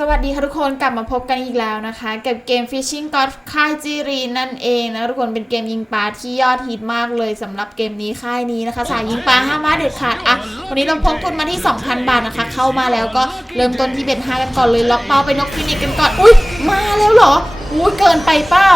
สวัสดีค่ะทุกคนกลับมาพบกันอีกแล้วนะคะ กับเกม Fishing God ค่ายจีรีนั่นเองนะทุกคนเป็นเกมยิงปลาที่ยอดฮิตมากเลยสำหรับเกมนี้ค่ายนี้นะคะ สายยิงปลาห้ามพลาดเด็ดขาดอะวันนี้เราพกทุนมาที่ 2,000 บาทนะคะ เข้ามาแล้วก็เริ่มต้นที่เบ็ดห้ากันก่อนเลย ล็อกเป้าไปนกฟินิกกันก่อน อุ้ยมาแล้วเหรออุ้ยเกินไปเป้า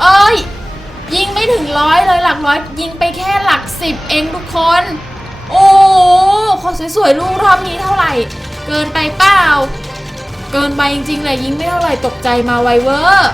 เอ้ยยิงไม่ถึงร้อยเลยหลักร้อยยิงไปแค่หลักสิบเองทุกคน โอ้ขอสวยๆลูกรอบนี้เท่าไหร่ เกินไปเปล่า เกินไปจริงๆเลยยิงไม่เท่าไหร่ตกใจมาไวเวอร์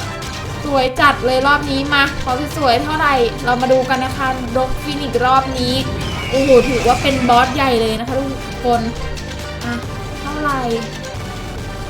สวยจัดเลยรอบนี้มาขอสวยเท่าไหร่ เรามาดูกันนะคะดกฟินิกรอบนี้โอ้โหถือว่าเป็นบอสใหญ่เลยนะคะทุกคนอะเท่าไหร่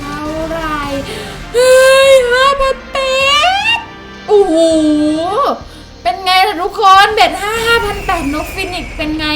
เท่าไหร่เฮ้ยห้าพันแปดโอ้โหเป็นไงล่ะทุกคนเบ็ดห้าห้าพันแปดนกฟินิกเป็นไง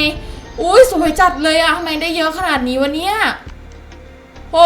อุ้ยสวยจัดเลยอะทำไมได้เยอะขนาดนี้วะเนี่ย โห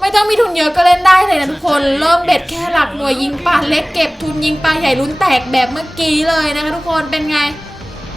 ไม่ต้องมีทุนเยอะก็เล่นได้เลยนะทุกคน เริ่มเบ็ดแค่หลักหน่วยยิงปลาเล็กเก็บทุนยิงปลาใหญ่ลุ้นแตกแบบเมื่อกี้เลยนะคะทุกคนเป็นไง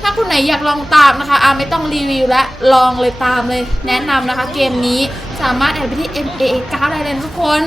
ถ้าคุณไหนอยากลองตามนะคะอ่าไม่ต้องรีวิวและลองเลยตามเลย แนะนำนะคะ เกมนี้สามารถแอดไปที่ M A 9ได้เลยนะทุกคน